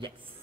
Yes.